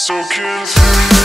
So confused